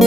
Hey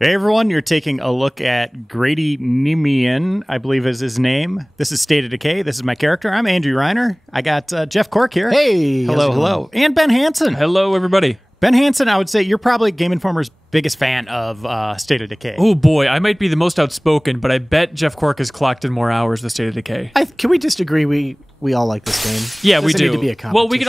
everyone, you're taking a look at Grady Nemian, I believe is his name. This is State of Decay. This is my character. I'm Andrew Reiner. I got uh, Jeff Cork here. Hey, hello, hello, and Ben Hanson. Hello, everybody. Ben Hanson, I would say you're probably Game Informer's biggest fan of uh, State of Decay. Oh boy, I might be the most outspoken, but I bet Jeff Cork has clocked in more hours than State of Decay. I, can we just agree we we all like this game? Yeah, we do. Need to be a well, we can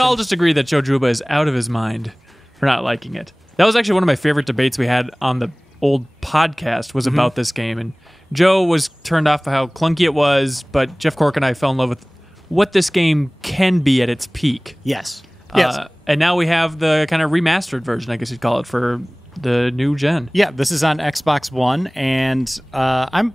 all just agree that Joe Juba is out of his mind for not liking it. That was actually one of my favorite debates we had on the old podcast was Mm-hmm. about this game, and Joe was turned off by how clunky it was, but Jeff Cork and I fell in love with what this game can be at its peak. Yes. Yes. Uh, and now we have the kind of remastered version, I guess you'd call it, for the new gen. Yeah, this is on Xbox One, and uh, I'm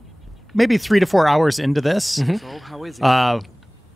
maybe three to four hours into this. Mm-hmm. Uh,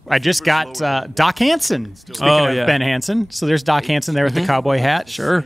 I just got uh, Doc Hanson. Speaking Oh, of. Ben Hanson, so there's Doc Hanson there with the cowboy hat. Sure.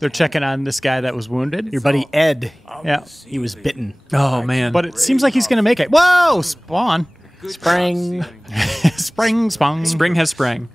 They're checking on this guy that was wounded. Your buddy Ed, yeah, he was bitten. Oh man. but it seems like he's going to make it. Whoa, spawn, Spring, spring, spawn. Spring has sprang.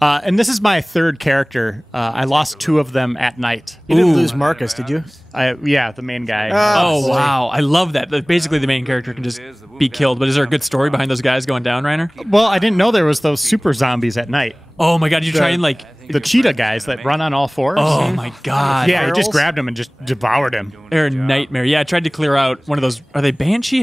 Uh, and this is my third character. Uh, I lost two of them at night. You didn't Ooh. lose Marcus, did you? I, yeah, the main guy. Oh, oh boy. wow, I love that. That Basically, the main character can just be killed. But is there a good story behind those guys going down, Reiner? well, I didn't know there was those super zombies at night. Oh my god, you try and like, The cheetah guys that run on all fours. oh my god, yeah, he just grabbed him and just devoured him. they're a nightmare. Yeah, I tried to clear out one of those. Are they banshee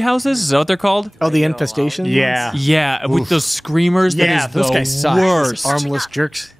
houses? Is that what they're called? Oh, the infestation. Yeah. Yeah, with those screamers. that Yeah, is those the guys suck. worst. Armless jerks.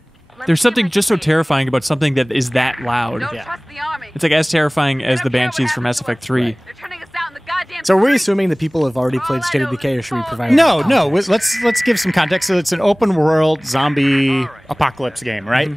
There's something just so terrifying about something that is that loud. Don't Yeah. trust the army. It's like as terrifying as the don't care what banshees from happens Mass to Effect us. 3. They're turning us out in the goddamn So are we assuming that people have already played State of Decay, or should we provide? No, no. Let's let's give some context. So it's an open world zombie apocalypse game, right?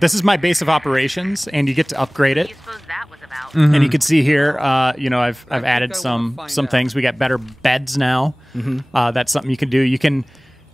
This is my base of operations, and you get to upgrade it. What do you suppose that was about? And you can see here, uh, you know, I've I've added some some things. We got better beds now. Uh, that's something you can do. You can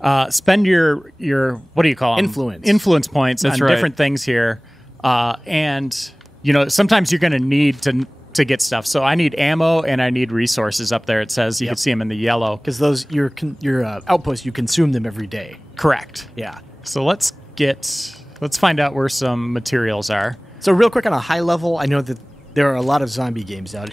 uh, spend your your what do you call 'em? Influence. influence points That's on right. different things here, uh, and you know sometimes you're going to need to to get stuff. So I need ammo and I need resources up there. It says you can see them in the yellow. Because those your con- your uh, outposts, you consume them every day. Correct. Yeah. So let's get let's find out where some materials are. So real quick on a high level, I know that there are a lot of zombie games out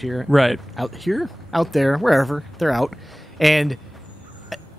here. Right. out here, out there, wherever they're out, and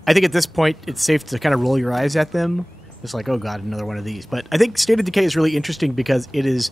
I think at this point it's safe to kind of roll your eyes at them. It's like, oh god, another one of these. But I think State of Decay is really interesting because it is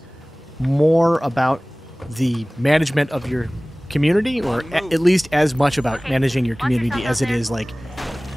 more about the management of your community, or a- at least as much about managing your community as it is like,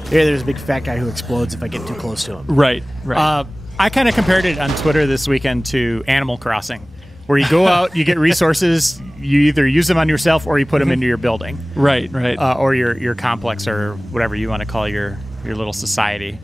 yeah, there's a big fat guy who explodes if I get too close to him. Right. Right. Uh, I kind of compared it on Twitter this weekend to Animal Crossing, where you go out, you get resources, you either use them on yourself or you put them into your building right. Right. uh, or your your complex or whatever you want to call your your little society.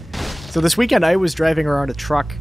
So this weekend I was driving around a truck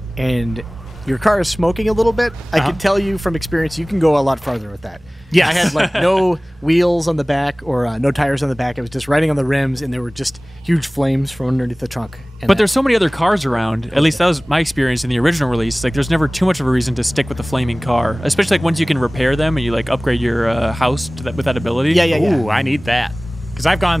and your car is smoking a little bit. I Uh-huh. can tell you from experience you can go a lot farther with that. Yeah, I had like no wheels on the back or uh, no tires on the back. I was just riding on the rims and there were just huge flames from underneath the trunk. And But that- there's so many other cars around. At least that was my experience in the original release. Like, there's never too much of a reason to stick with the flaming car, especially like once you can repair them and you like upgrade your uh, house to that with that ability. Yeah, yeah, yeah. Ooh, I need that because I've gone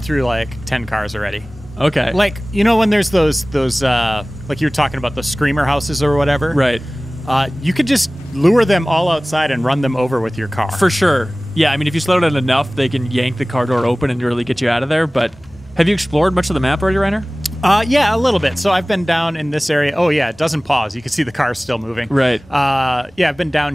through like ten cars already. Okay. Like you know when there's those those uh, like you were talking about the screamer houses or whatever. right. Uh, you could just lure them all outside and run them over with your car. For sure. Yeah. I mean, if you slow down enough, they can yank the car door open and really get you out of there. But have you explored much of the map already, Reiner? Uh, yeah, a little bit. So I've been down in this area. Oh yeah, it doesn't pause. You can see the car still moving. Right. Uh, yeah, I've been down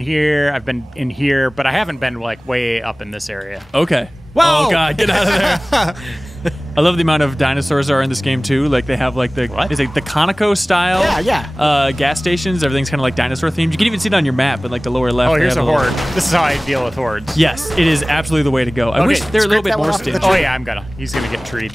here. I've been in here, but I haven't been like way up in this area. Okay. Whoa! Oh god, get out of there. I love the amount of dinosaurs there are in this game too. Like they have like the What? is it the Conoco style? Yeah, yeah. Uh, gas stations. Everything's kind of like dinosaur themed. You can even see it on your map in like the lower left. Oh, here's a have little- horde. This is how I deal with hordes. Yes, it is absolutely the way to go. I Okay, wish they're a little bit more stable. Oh yeah, I'm gonna. He's gonna get treed.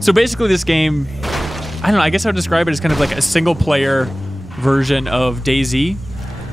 So basically, this game, I don't know. I guess I would describe it as kind of like a single player version of DayZ.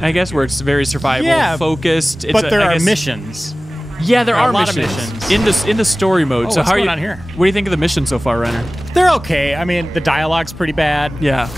I guess where it's very survival Yeah, focused. It's but a- there I are guess- missions. Yeah, there are a lot of missions. missions. in the in the story mode. Oh, so what's how are going you, on here? What do you think of the mission so far, Reiner? They're okay. I mean, the dialogue's pretty bad. Yeah,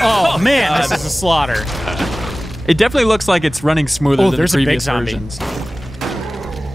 oh, oh man, this is a slaughter. it definitely looks like it's running smoother Oh, than there's the a big previous zombie. versions.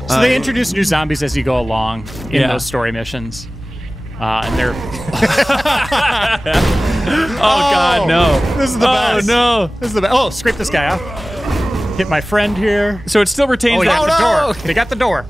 So they uh, introduce new zombies as you go along in Yeah. those story missions. Uh, and they're Oh, God, no. This is the oh, best. no. This is the best. Oh, scrape this guy off. Hit my friend here. So it still retains Oh, he that. got the no! door. They got the door.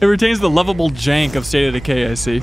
It retains the lovable jank of State of Decay. I see.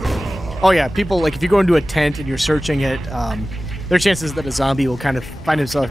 Oh yeah, people like if you go into a tent and you're searching it, um, there are chances that a zombie will kind of find himself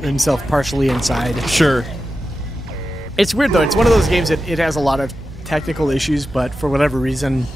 himself partially inside. Sure. It's weird though. It's one of those games that it has a lot of technical issues, but for whatever reason,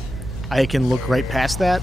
I can look right past that.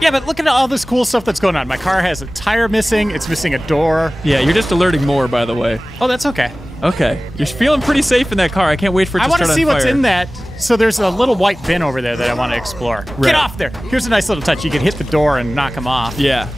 Yeah, but look at all this cool stuff that's going on. My car has a tire missing. It's missing a door. Yeah, you're just alerting more, by the way. Oh, that's okay. Okay. You're feeling pretty safe in that car. I can't wait for it to I want to see what's in that. So there's a little white bin over there that I want to explore. Right. Get off there. Here's a nice little touch. You can hit the door and knock him off. Yeah.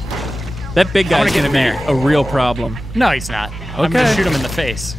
That big wanna guy's going to in be there. a real problem. No, he's not. I'm going Okay. to shoot him in the face.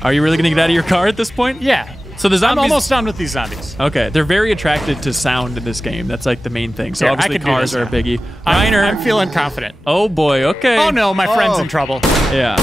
Are you really going to get out of your car at this point? Yeah. So the I'm almost done with these zombies. Okay, they're very attracted to sound in this game. That's like the main thing. So Here, obviously cars this are a biggie. I'm, Reiner. I'm feeling confident. oh boy. Okay. Oh no, my friend's Oh. in trouble. Yeah.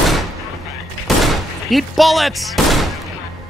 Eat bullets.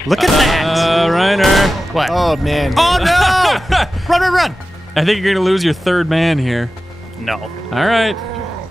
Look at that. Uh, Reiner. what? Oh man. Oh no! run, run, run! I think you're gonna lose your third man here. No. All right.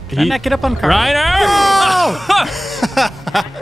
Can I not get up on car? Reiner.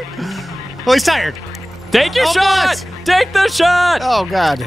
Well, he's tired. Take your Oh, shot. boys. Take the shot. Oh god.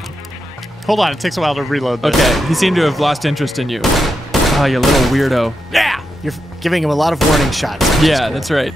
Hold on, it takes a while to reload this. Okay. He seemed to have lost interest in you. Oh, you little weirdo. Yeah. You're giving him a lot of warning shots. Yeah, that's right.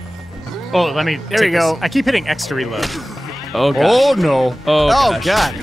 Oh, let me. There you go. this. I keep hitting X to reload. Oh god. Oh no. Oh, Oh god.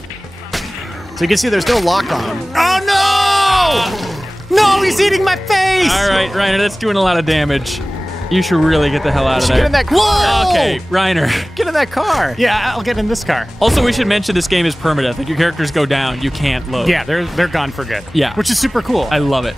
So you can see there's no lock on him. Oh no! No, he's eating my face. All right, Ryan, That's doing a lot of damage. You should really get the hell out of there. Get in that car. Okay, Reiner. Get in that car. Yeah, I'll get in this car. Also, we should mention this game is permadeath. Like your characters go down, you can't load. Yeah, they're they're gone for good. Yeah. which is super cool. I love it.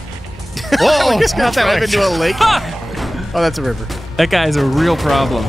Whoa. just got that drive way. into a lake. oh, that's a river. That guy is a real problem.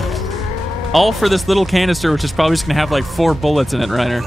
All for this little canister, which is probably just gonna have like four bullets in it, Reiner.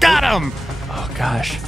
Got him. Oh gosh.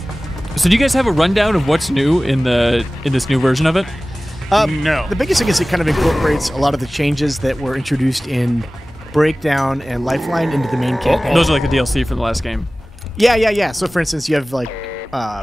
So do you guys have a rundown of what's new in the in this new version of it? No. The biggest thing is it kind of incorporates a lot of the changes that were introduced in Breakdown and Lifeline into the main campaign. Those are like the DLC from the last game. Yeah, yeah, yeah. So for instance, you have like uh,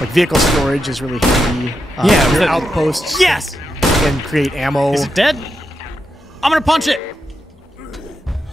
like vehicle storage is really handy. Uh, Yeah, your that- outposts yes. can create ammo. Is it dead? I'm gonna punch it.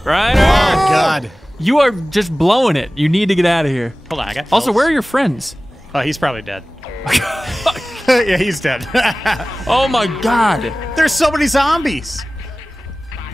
Right. Oh God! you are just blowing it. You need to get out of here. Hold on, I got. Also, where are your friends? Oh, he's probably dead. yeah, he's dead. Oh my god. There's so many zombies.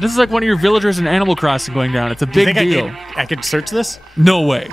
This is like one of your villagers in Animal Crossing going down. It's a You big think I deal. could, I could search this? No way.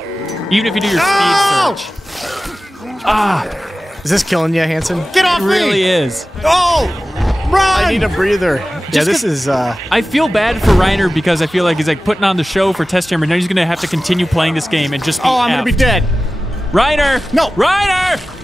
Even if you do your No! speed search. Ah. Is this killing you, Hanson? Get off It really is. Oh, run! I need a breather. yeah, this is. Uh, I feel bad for Reiner because I feel like he's like putting on the show for Test Chamber. Now he's gonna have to continue playing this game and just be oh, I'm gonna be dead. Reiner! No. Reiner!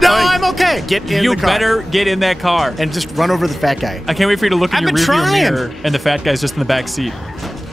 No, I'm okay. get in You the car better get in that car. and just run over the fat guy. I can't wait for you to look in I've your been rearview trying. mirror and the fat guy's just in the back seat.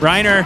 Reiner,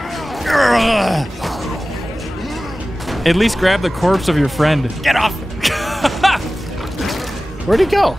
at least grab the corpse of your friend. Get off. Where'd he go?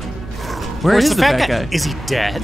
Where Where's is the, fat, guy? Is he dead?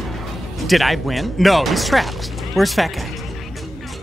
Did I win? No, he's trapped. Where's fat guy?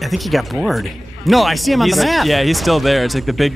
I think he got bored. No, I see him on He's- the map. Yeah, he's still there. It's like the big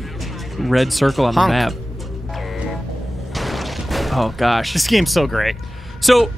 red circle on Honk. the map. Oh gosh. This game's so great. So,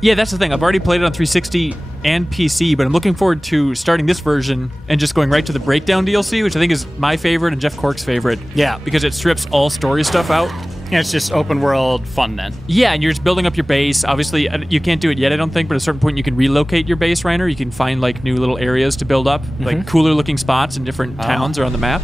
yeah, that's the thing. I've already played it on 360 and PC, but I'm looking forward to starting this version and just going right to the Breakdown DLC, which I think is my favorite and Jeff Cork's favorite. Yeah. Because it strips all story stuff out. Yeah, it's just open world fun then. Yeah, and you're just building up your base. Obviously, uh, you can't do it yet, I don't think, but at a certain point you can relocate your base, Reiner. You can find like new little areas to build up, Mm-hmm. like cooler looking spots in different Uh-huh. towns or on the map.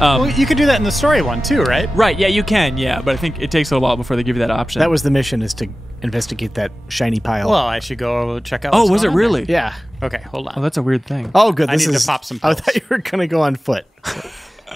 Um, Well, you could do that in the story one too, right? Right, yeah, you can, yeah, but I think it takes a while before they give you that option. That was the mission: is to investigate that shiny pile. Well, I should go check out. Oh, what's was it going on really? yeah. Okay, hold on. Oh, that's a weird thing. Oh, good. I This need to pop some I thought you were gonna go on foot.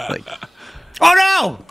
like, oh no!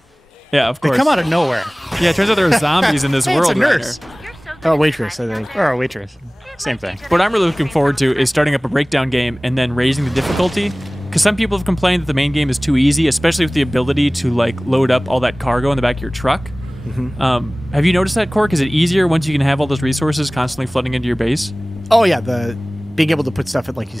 Yeah, of course. They come out of nowhere. Yeah, it turns out there are zombies in this Hey, it's world. a nurse. Reiner. You're so oh, waitress. I think. Or a waitress. Same thing. What I'm really looking forward to is starting up a breakdown game and then raising the difficulty. Because some people have complained that the main game is too easy, especially with the ability to like load up all that cargo in the back of your truck. Mm-hmm. Um, have you noticed that, Cork? Is it easier once you can have all those resources constantly flooding into your base? Oh yeah, the being able to put stuff at like you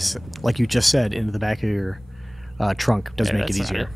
like you just said into the back of your uh, trunk does Yeah, make it that's not easier.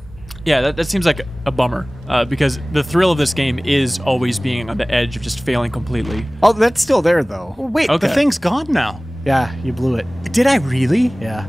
Yeah, that, that seems like a bummer uh, because the thrill of this game is always being on the edge of just failing completely. Oh, that's still there though. Well, wait, Okay. the thing's gone now. Yeah, you blew it. Did I really? Yeah,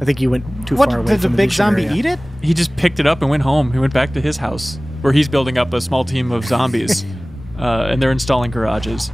I think you went too What far away did the from the big mission zombie area. eat it? He just picked it up and went home. He went back to his house where he's building up a small team of zombies, uh, and they're installing garages.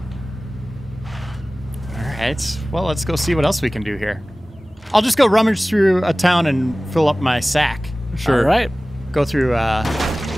All right. Well, let's go see what else we can do here. I'll just go rummage through a town and fill up my sack. Sure. All right. Go through uh,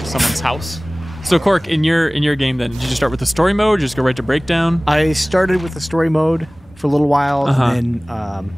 someone's house. So Cork, in your in your game, then did you just start with the story mode? Or just go right to breakdown? I started with the story mode for a little while, Uh-huh. and then um,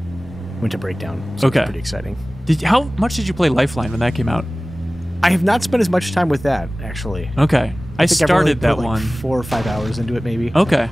went to breakdown. So Okay. pretty exciting. Did how much did you play Lifeline when that came out? I have not spent as much time with that actually. Okay, I, only started that like, one. four or five hours into it, maybe. Okay.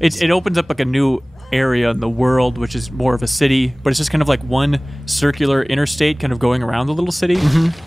It, it opens up like a new area in the world, which is more of a city, but it's just kind of like one circular interstate kind of going around the little city.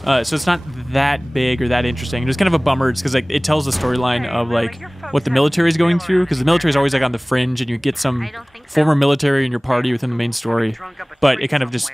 Uh, so it's not that big or that interesting. It's kind of a bummer because like it tells the storyline of like what the military is going through because the military is always like on the fringe and you get some I don't think so. former military in your party within the main story. But it kind of just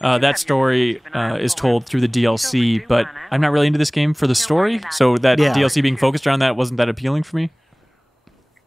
uh, that story uh, is told through the DLC, but I'm not really into this game for the story, so that Yeah. DLC being focused around that wasn't that appealing for me.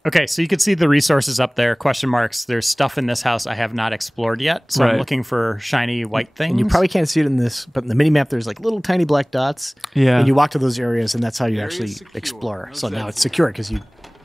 Okay, so you can see the resources up there. Question marks. There's stuff in this house I have not explored yet, so Right. I'm looking for shiny white things. And you probably can't see it in this, but in the mini map, there's like little tiny black dots. Yeah. And you walk to those areas, and that's how you Area's actually secure. explore. No So now it's secure because you.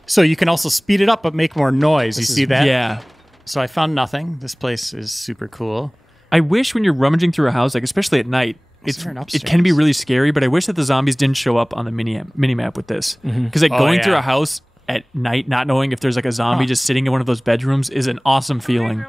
so you can also speed it up but make more noise. You is- see that? Yeah. So I found nothing. This place is super cool. I wish when you're rummaging through a house, like especially at night, it's it can be really scary. But I wish that the zombies didn't show up on the mini mini map with this mm-hmm. because like Oh, going through a house at night, not knowing if there's like a zombie just sitting in one of those bedrooms, is an awesome feeling.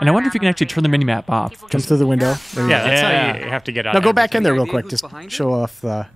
And I wonder if you can actually turn the mini map off. Come through the window. There Yeah, go. that's Yeah. how you have to get out. Now go back in there real quick. Just behind it? show off the.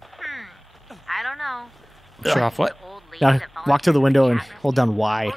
I don't know. Show off what? Now walk to the window and hold down Y.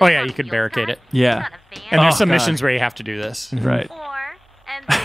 Oh yeah, you could barricade it. Yeah. And there's Oh, some God. missions where you have to do this. Right.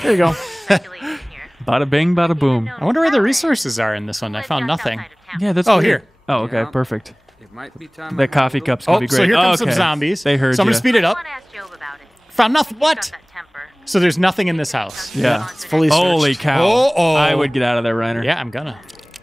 There you go. Bada bing, bada boom. I wonder where the resources are in this one. I found nothing. Yeah, that's Oh, weird. here. Oh, okay, Yeah. perfect. It might be time. That coffee cup's gonna Oh, be great. so here Oh, comes some zombies. They heard So I'm gonna ya. speed it up. Someone asked Job about it. Found nothing. What? So there's nothing in this house. Yeah. It's fully searched. Holy cow! Uh-oh. I would get out of there, Reiner. Yeah, I'm gonna.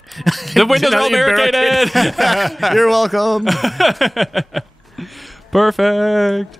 the windows are all barricaded. You're welcome. Perfect.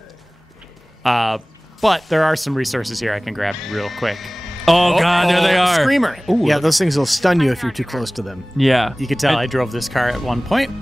Uh, but there are some resources here I can grab real quick. Oh, God, there they Oh, are. Screamer. Ooh, yeah, those things will stun you if you're too close to them. Yeah. You could tell I drove this car at one point.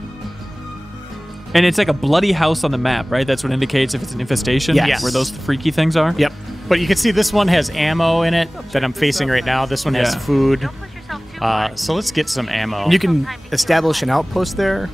And it's like a bloody house on the map, right? That's what indicates if it's an infestation. Yes. Where those freaky things are. Yep. But you can see this one has ammo in it that I'm facing right now. This one has food. Don't push yourself too Uh, so let's get some ammo. And you can establish an outpost there.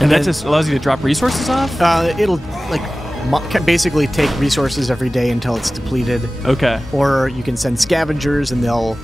And that then- just allows you to drop resources off? Uh, it'll like mo- basically take resources every day until it's depleted, Okay. or you can send scavengers and they'll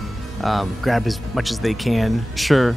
um, grab as much as they can, Sure.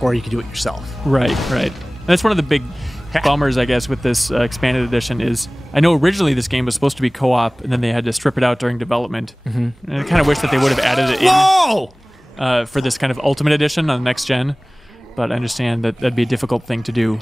or you can do it yourself. Right, right. That's one of the big bummers, I guess, with this uh, expanded edition is I know originally this game was supposed to be co-op, and then they had to strip it out during development. Mm-hmm. And I kind of wish that they would have added it in uh, for this kind of ultimate edition on next gen. But I understand that that'd be a difficult thing to do.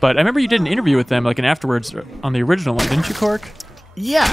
But I remember you did an interview with them, like an afterwards on the original one, didn't you, Cork? Yeah.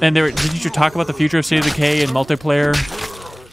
And there, did you talk about the future of State of Decay and multiplayer?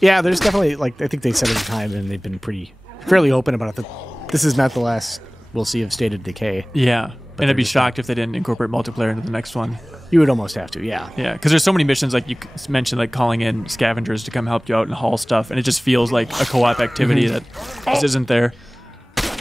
Yeah, there's definitely like I think they said at the time, and they've been pretty fairly open about it. That this is not the last we'll see of State of Decay. Yeah. and I'd be shocked if they didn't incorporate multiplayer into the next one. You would almost have to, yeah. Yeah, because there's so many missions like you mentioned, like calling in scavengers to come help you out and haul stuff, and it just feels like a co-op activity mm-hmm. that just oh. isn't there.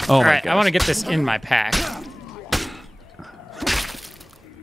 Oh All my right, god! I want to get this in my pack.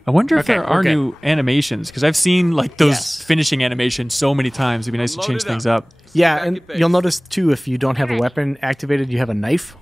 I wonder if Okay, there we're are good. new animations because I've seen like those Yes. finishing animations so many times. It'd be nice to change it things up. up. Yeah, and you'll notice too if you don't have a weapon activated, you have a knife,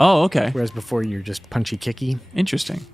Oh, okay, whereas before you're just punchy kicky. interesting.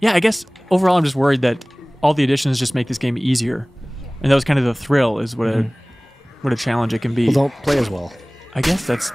Yeah, I guess overall I'm just worried that all the additions just make this game easier, and that was kind of the thrill is what a what a challenge it can be. Well, don't play as well. I guess that's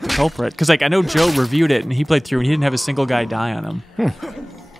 the culprit because like I know Joe reviewed it and he played through and he didn't have a single guy die on him.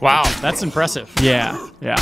Wow, that's impressive. Yeah, yeah.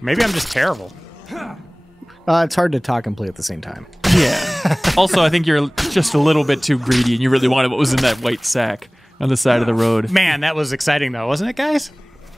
Maybe I'm just terrible. Uh, it's hard to talk and play at the same time. Yeah. also, I think you're just a little bit too greedy, and you really wanted what was in that white sack on the side of the road. Man, that was exciting though, wasn't it, guys?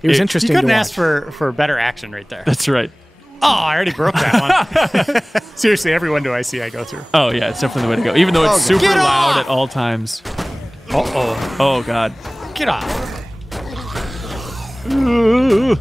It was It- interesting You couldn't to ask watch. for for better action right there. That's right. Oh, I already broke that one. Seriously, every window I see, I go through. Oh yeah, it's definitely the way to go. Even though it's super Get loud off! at all times. Uh oh. Oh god. Get off.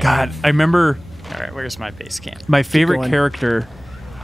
God, I remember All right, where's my base camp? my favorite going. character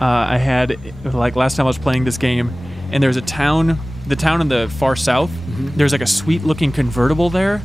uh, I had like last time I was playing this game, and there's a town, the town in the far south. Mm-hmm. There's like a sweet looking convertible there,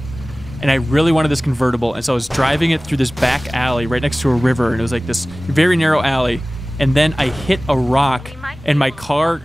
and I really wanted this convertible, and so I was driving it through this back alley right next to a river, and it was like this very narrow alley, and then I hit a rock, and my car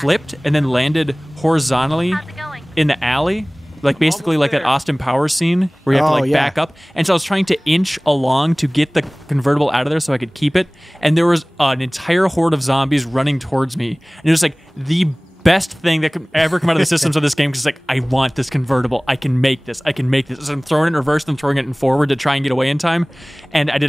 flipped and then landed horizontally How's it going? in the alley. Like basically like that Austin Powers scene where you have to Oh, like yeah. back up. And so I was trying to inch along to get the convertible out of there so I could keep it. And there was an entire horde of zombies running towards me. And it was like the best thing that could ever come out of the systems of this game because like I want this convertible. I can make this. I can make this. So I'm throwing it in reverse and throwing it in forward to try and get away in time. And I did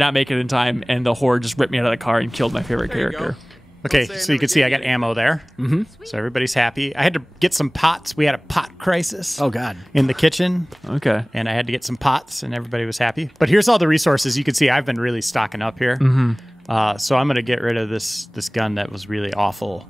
not make it in time. And the horde just ripped me out of the car and killed my favorite There go. character. Okay, so you can see I got ammo there. Mm-hmm. So everybody's happy. I had to get some pots. We had a pot crisis. Oh God. In the kitchen, Okay. and I had to get some pots, and everybody was happy. But here's all the resources. You can see I've been really stocking up here. Mm-hmm. Uh, so I'm going to get rid of this this gun that was really awful,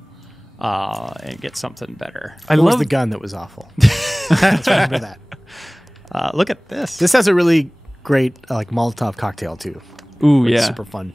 uh, and get something better. I It was love the gun that was awful. Let's remember that. Uh, look at this. This has a really great uh, like Molotov cocktail too. Ooh, It's yeah. super fun.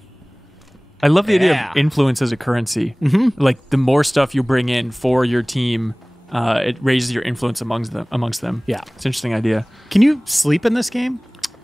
I love the idea of influence as a currency. Mm-hmm. Like the more stuff you bring in for your team, uh, it raises your influence amongst them. Amongst them. Yeah. it's an interesting idea. Can you sleep in this game?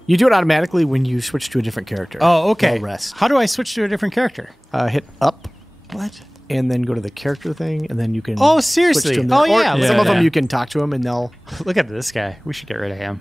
You do it automatically when you switch to a different character. Oh, okay. No rest. How do I switch to a different character? Uh, hit up What? And then go to the character thing, and then you can. Oh, seriously? to 'em there. Oh, Or yeah, Some yeah, of them you can talk to them, and they'll. Look at this guy. We should get rid of him.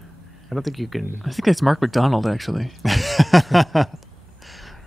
I don't think you can. I think that's Mark McDonald actually.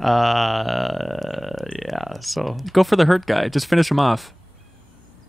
Uh, yeah. So Go for the hurt guy. Just finish him off.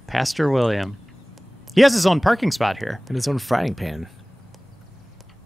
Pastor William, he has his own parking spot here. and his own frying pan.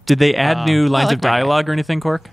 Did they add Uh, new lines like of dialogue or anything, Cork?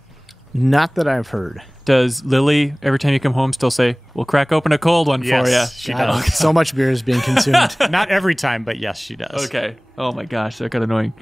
Not that I've heard. Does Lily every time you come home still say, "We'll crack open a cold one Yes, for you"? she God, does. so much beer is being consumed. Not every time, but yes, she does. Okay. Oh my gosh, that got annoying.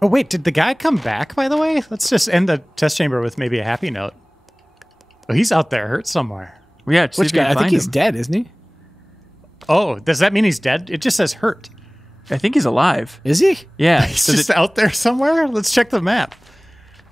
Oh wait, did the guy come back? By the way, let's just end the test chamber with maybe a happy note. Oh, he's out there, hurt somewhere. Yeah. see Which if guy? I think find he's dead, isn't he? Oh, does that mean he's dead? It just says hurt. I think he's alive. Is he? Yeah. He's so just that- out there somewhere. Let's check the map.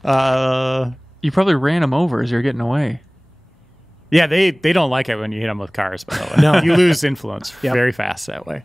Uh, you probably ran him over as you're getting away. yeah, they they don't like it when you hit them with cars. By the way, No. you lose influence Yep. very fast that way.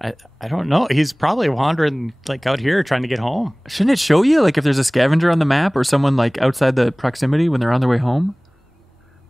I I don't know. He's probably wandering like out here trying to get home. Shouldn't it show you like if there's a scavenger on the map or someone like outside the proximity when they're on their way home?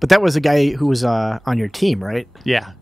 But that was a guy who was uh, on your team, right? Yeah.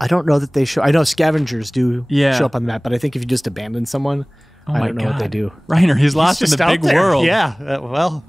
I don't know that they show. I know scavengers do Yeah. show up on the map, but I think if you just abandon someone, Oh I my don't know God. what they do. Reiner, he's lost He's in the big there. world. Yeah. uh, well,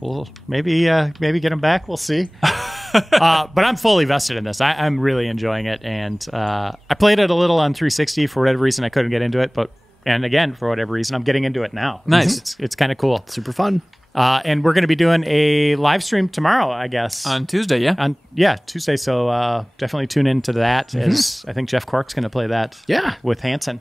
we'll maybe uh, maybe get him back. We'll see. uh, but I'm fully vested in this. I, I'm really enjoying it, and uh, I played it a little on 360 for whatever reason. I couldn't get into it, but and again for whatever reason, I'm getting into it now. Nice. It's it's kind of cool. Super fun. Uh, and we're going to be doing a live stream tomorrow, I guess. On Tuesday, yeah. on yeah Tuesday. So uh, definitely tune into that. As I think Jeff Cork's going to play that. Yeah. with Hanson.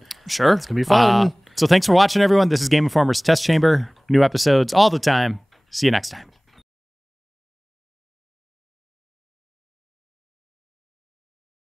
sure. It's Gonna be fun. So thanks for watching, everyone. This is Game Informer's Test Chamber. New episodes all the time. See you next time.